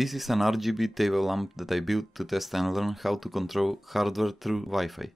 This is an RGB table lamp that I built to test and learn how to control hardware through Wi-Fi.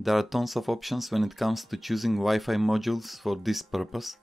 There are tons of options when it comes to choosing Wi-Fi modules for this purpose,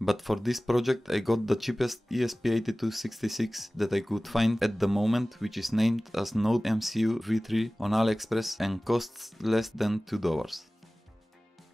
but for this project I got the cheapest ESP8266 that I could find at the moment which is named as Node MCU V3 on AliExpress and costs less than $2.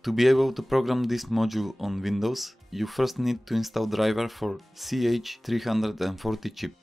To be able to program this module on Windows, you first need to install driver for CH340 chip.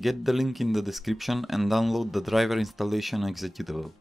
Get the link in the description and download the driver installation executable.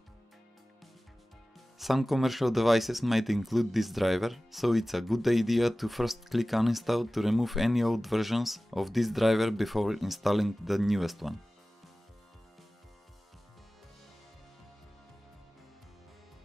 Some commercial devices might include this driver, so it's a good idea to first click uninstall to remove any old versions of this driver before installing the newest one.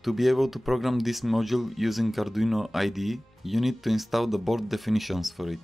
To be able to program this module using Arduino IDE, you need to install the board definitions for it.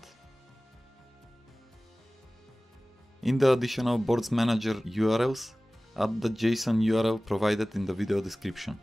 In the additional boards manager URLs, add the JSON URL provided in the video description.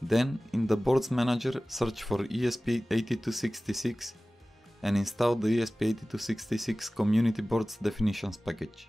Then, in the boards manager, search for ESP8266 and install the ESP8266 Community Boards Definitions package.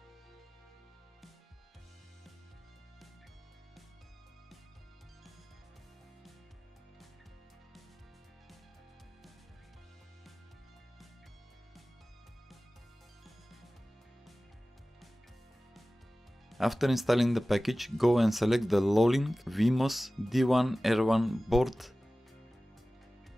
After installing the package, go and select the LOLIN WEMOS D1R1 board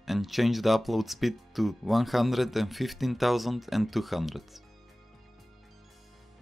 and change the upload speed to 115,200.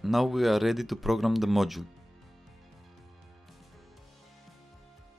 Now we are ready to program the module.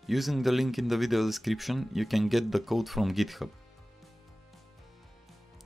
Using the link in the video description, you can get the code from GitHub.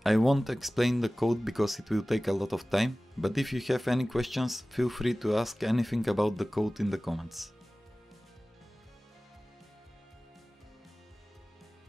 I won't explain the code because it will take a lot of time, but if you have any questions, feel free to ask anything about the code in the comments.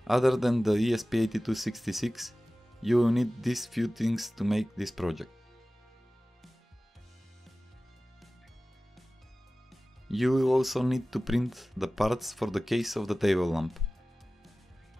Other than the ESP8266, you will need these few things to make this project. You will also need to print the parts for the case of the table lamp.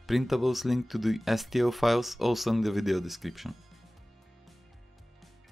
Printables link to the STL files also in the video description.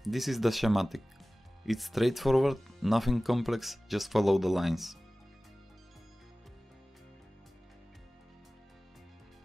This is the schematic. It's straightforward, nothing complex, just follow the lines.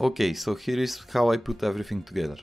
Okay, so here is how I put everything together.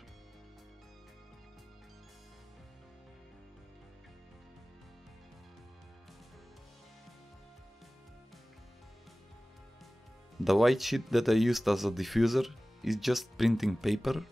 The white sheet that I used as a diffuser is just printing paper.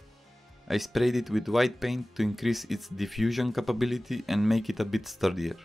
I sprayed it with white paint to increase its diffusion capability and make it a bit sturdier.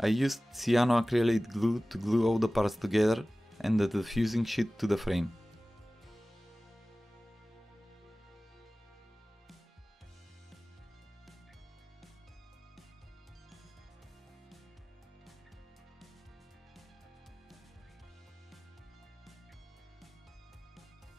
I used cyanoacrylate glue to glue all the parts together and the diffusing sheet to the frame.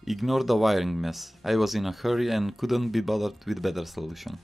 Ignore the wiring mess, I was in a hurry and couldn't be bothered with better solution.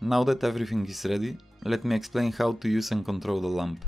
Now that everything is ready, let me explain how to use and control the lamp.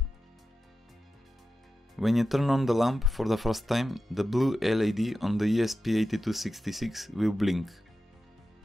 When you turn on the lamp for the first time, the blue LED on the ESP8266 will blink.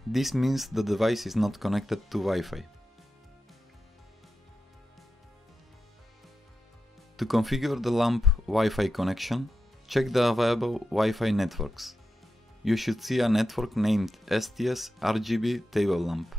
This means the device is not connected to Wi-Fi. To configure the lamp Wi-Fi connection, Check the available Wi-Fi networks. You should see a network named STS RGB table lamp.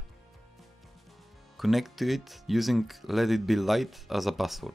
Connect to it using let it be light as a password.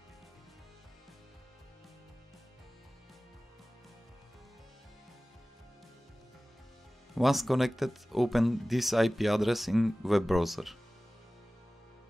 Once connected, open this IP address in web browser.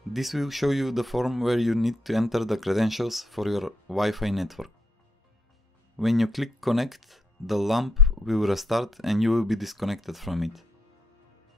This will show you the form where you need to enter the credentials for your Wi-Fi network. When you click connect, the lamp will restart and you will be disconnected from it.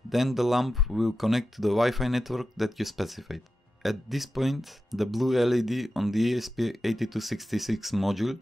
Then the lamp will connect to the Wi-Fi network that you specified. At this point, the blue LED on the ESP8266 module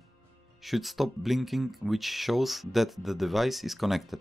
should stop blinking which shows that the device is connected.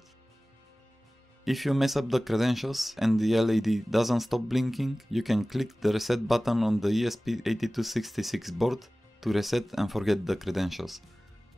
If you mess up the credentials and the LED doesn't stop blinking, you can click the reset button on the ESP8266 board to reset and forget the credentials.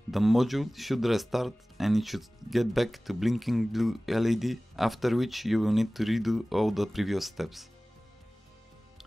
The module should restart and it should get back to blinking blue LED after which you will need to redo all the previous steps.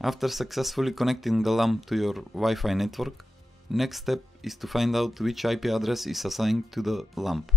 After successfully connecting the lamp to your Wi-Fi network, next step is to find out which IP address is assigned to the lamp.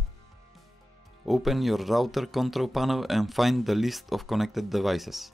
Open your router control panel and find the list of connected devices.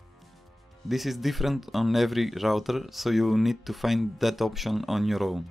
This is different on every router, so you will need to find that option on your own.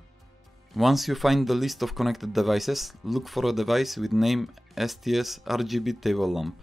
Once you find the list of connected devices, look for a device with name STS RGB table lamp.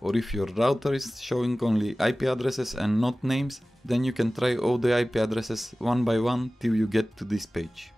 Or if your router is showing only IP addresses and not names, then you can try all the IP addresses one by one till you get to this page.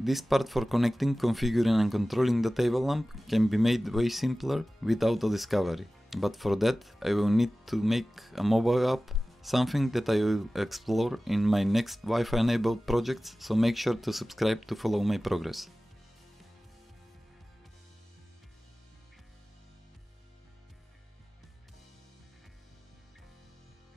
This part for connecting, configuring and controlling the table lamp can be made way simpler without a discovery. But for that I will need to make a mobile app something that I will explore in my next Wi-Fi enabled projects, so make sure to subscribe to follow my progress.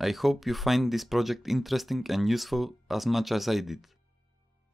I hope you find this project interesting and useful as much as I did.